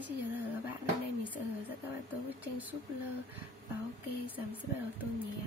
Hi, xin chào tất cả các bạn. Hôm nay mình sẽ hướng dẫn các bạn tô bức tranh súp lơ và ok, giờ mình sẽ bắt đầu tô nhé.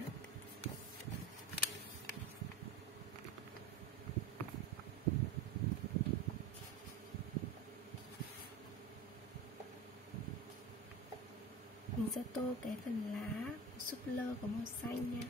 Mình sẽ tô cái phần lá súp lơ có màu xanh nha.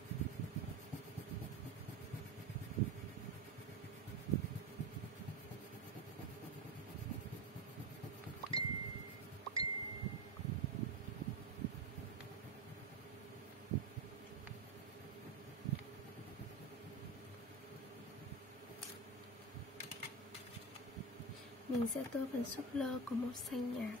Mình sẽ tô phần súp lơ có màu xanh nhạt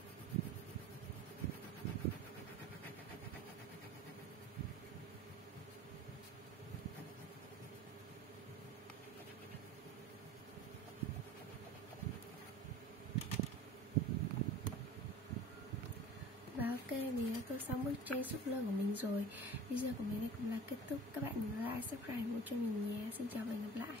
Và ok, thì tôi xong bức tranh súp lơ của mình rồi. Video của mình đây cũng là kết thúc. Các bạn like, subscribe một cho mình nhé. Xin chào và hẹn gặp lại.